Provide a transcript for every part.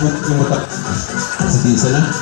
في 60 سنة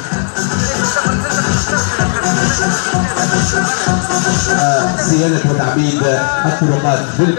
صيانة وتعبيد الطرقات بال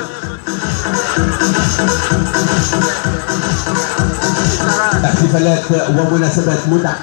احتفالات ومناسبات متع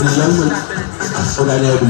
اليوم والعناية